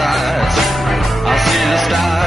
I see the stars.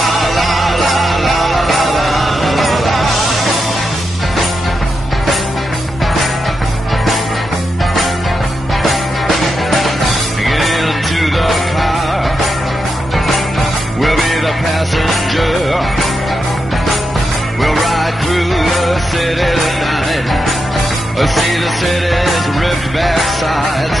backsides.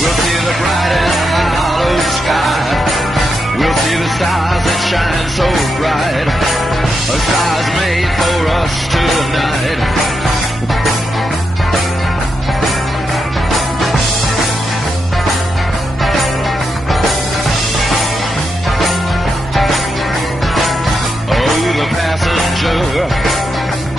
We'll see the bright and hollow sky. We'll see the stars that shine so bright.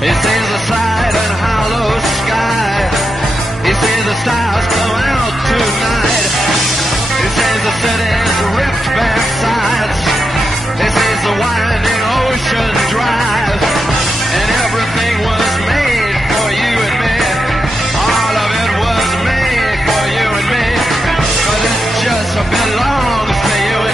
He sees the side and hollow sky. He sees the stars come out tonight. He sees the city.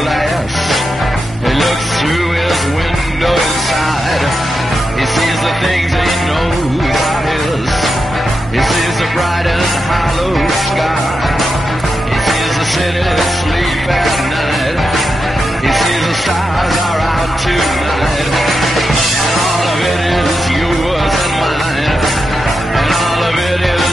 glass. He looks through his window inside. He sees the things he knows.